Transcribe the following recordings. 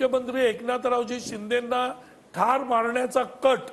मुख्यमंत्री एकनाथरावजी शिंदेंना ठार मारण्याचा कट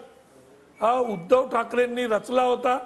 हा उद्धव ठाकरेंनी रचला होता.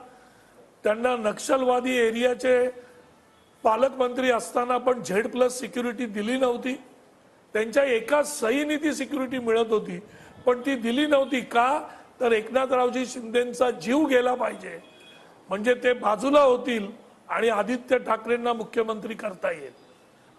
त्यांना नक्षलवादी एरियाचे पालकमंत्री असताना पण झेड प्लस सिक्युरिटी दिली नव्हती. त्यांच्या एका सहीने ती सिक्युरिटी मिळत होती पण ती दिली नव्हती का? तर एकनाथरावजी शिंदेंचा जीव गेला पाहिजे. म्हणजे ते बाजूला होतील आणि आदित्य ठाकरेंना मुख्यमंत्री करता येईल.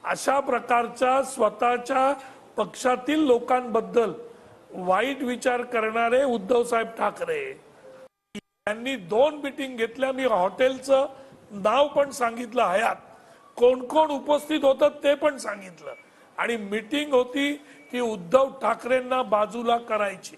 अशा प्रकारच्या स्वतःच्या पक्षातील लोकांबद्दल वाईट विचार करणारे उद्धव साहेब ठाकरे. यांनी दोन मिटिंग घेतल्या. मी हॉटेलचं नाव पण सांगितलं हयात. कोण कोण उपस्थित होतं ते पण सांगितलं. आणि मिटिंग होती की उद्धव ठाकरेंना बाजूला करायची.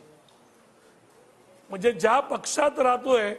म्हणजे ज्या पक्षात राहतोय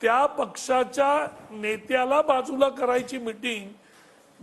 त्या पक्षाच्या नेत्याला बाजूला करायची मिटिंग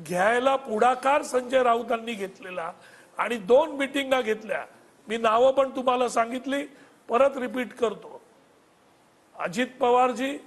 घ्यायला पुढाकार संजय राऊतांनी घेतलेला. आणि दोन मिटिंगा घेतल्या. मी नावं पण तुम्हाला सांगितली परत रिपीट करतो. अजित पवारजी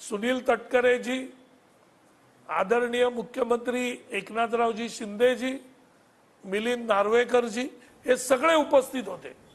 सुनील तटकरेजी आदरणीय मुख्यमंत्री एकनाथरावजी शिंदेजी मिलिंद नार्वेकरजी हे सगळे उपस्थित होते.